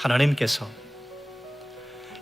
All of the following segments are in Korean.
하나님께서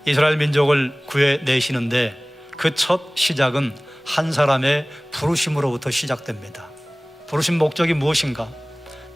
이스라엘 민족을 구해 내시는데 그 첫 시작은 한 사람의 부르심으로부터 시작됩니다. 부르심 목적이 무엇인가?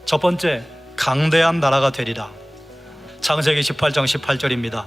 첫 번째, 강대한 나라가 되리라. 창세기 18장 18절입니다.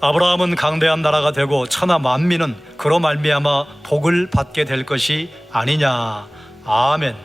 아브라함은 강대한 나라가 되고 천하 만민은 그로 말미암아 복을 받게 될 것이 아니냐. 아멘.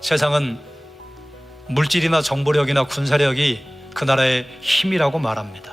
세상은 물질이나 정보력이나 군사력이 그 나라의 힘이라고 말합니다.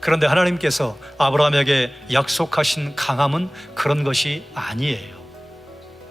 그런데 하나님께서 아브라함에게 약속하신 강함은 그런 것이 아니에요.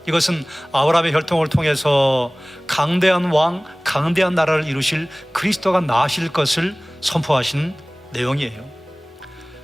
이것은 아브라함의 혈통을 통해서 강대한 왕, 강대한 나라를 이루실 그리스도가 나실 것을 선포하신 내용이에요.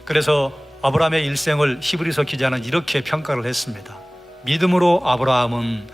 그래서 아브라함의 일생을 히브리서 기자는 이렇게 평가를 했습니다. 믿음으로 아브라함은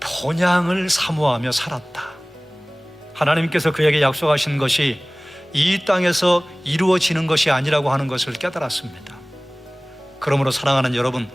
본향을 사모하며 살았다. 하나님께서 그에게 약속하신 것이 이 땅에서 이루어지는 것이 아니라고 하는 것을 깨달았습니다. 그러므로 사랑하는 여러분,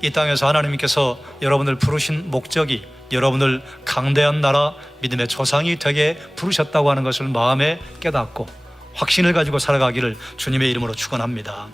이 땅에서 하나님께서 여러분을 부르신 목적이 여러분을 강대한 나라 믿음의 조상이 되게 부르셨다고 하는 것을 마음에 깨닫고 확신을 가지고 살아가기를 주님의 이름으로 축원합니다.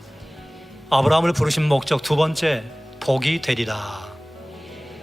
아브라함을 부르신 목적 두 번째 복이 되리라.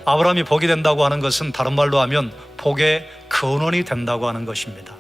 아브라함이 복이 된다고 하는 것은 다른 말로 하면 복의 근원이 된다고 하는 것입니다.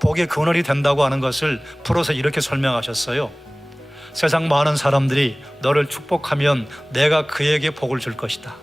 복의 근원이 된다고 하는 것을 풀어서 이렇게 설명하셨어요. 세상 많은 사람들이 너를 축복하면 내가 그에게 복을 줄 것이다.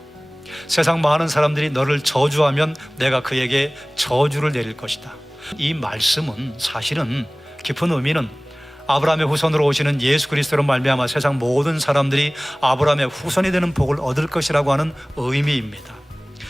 세상 많은 사람들이 너를 저주하면 내가 그에게 저주를 내릴 것이다. 이 말씀은 사실은 깊은 의미는 아브라함의 후손으로 오시는 예수 그리스도로 말미암아 세상 모든 사람들이 아브라함의 후손이 되는 복을 얻을 것이라고 하는 의미입니다.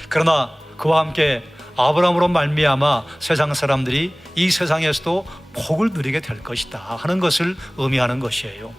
그러나 그와 함께 아브라함으로 말미암아 세상 사람들이 이 세상에서도 복을 누리게 될 것이다 하는 것을 의미하는 것이에요.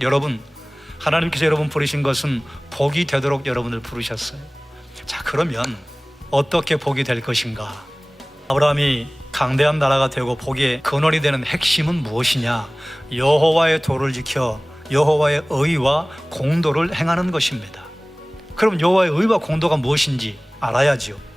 여러분, 하나님께서 여러분 부르신 것은 복이 되도록 여러분을 부르셨어요. 자, 그러면 어떻게 복이 될 것인가? 아브라함이 강대한 나라가 되고 복의 근원이 되는 핵심은 무엇이냐? 여호와의 도를 지켜 여호와의 의와 공도를 행하는 것입니다. 그럼 여호와의 의와 공도가 무엇인지 알아야지요.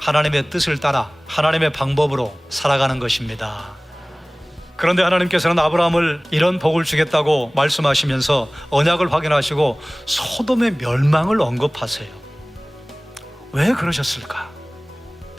하나님의 뜻을 따라 하나님의 방법으로 살아가는 것입니다. 그런데 하나님께서는 아브라함을 이런 복을 주겠다고 말씀하시면서 언약을 확인하시고 소돔의 멸망을 언급하세요. 왜 그러셨을까?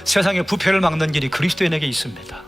세상의 부패를 막는 길이 그리스도인에게 있습니다.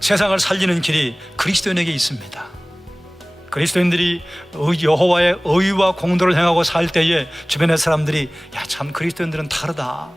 세상을 살리는 길이 그리스도인에게 있습니다. 그리스도인들이 의- 여호와의 의와 공도를 행하고 살 때에 주변의 사람들이 야 참 그리스도인들은 다르다.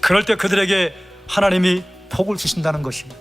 그럴 때 그들에게 하나님이 복을 주신다는 것입니다.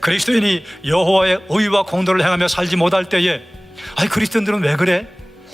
그리스도인이 여호와의 의와 공도를 행하며 살지 못할 때에 아이 그리스도인들은 왜 그래?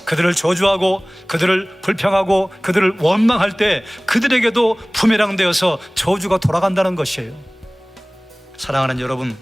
그들을 저주하고 그들을 불평하고 그들을 원망할 때 그들에게도 부메랑 되어서 저주가 돌아간다는 것이에요. 사랑하는 여러분,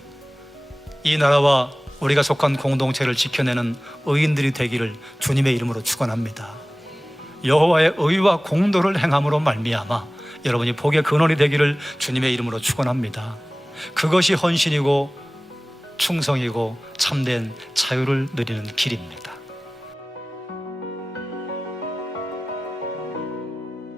이 나라와 우리가 속한 공동체를 지켜내는 의인들이 되기를 주님의 이름으로 축원합니다. 여호와의 의와 공도를 행함으로 말미암아 여러분이 복의 근원이 되기를 주님의 이름으로 축원합니다. 그것이 헌신이고 충성이고 참된 자유를 누리는 길입니다.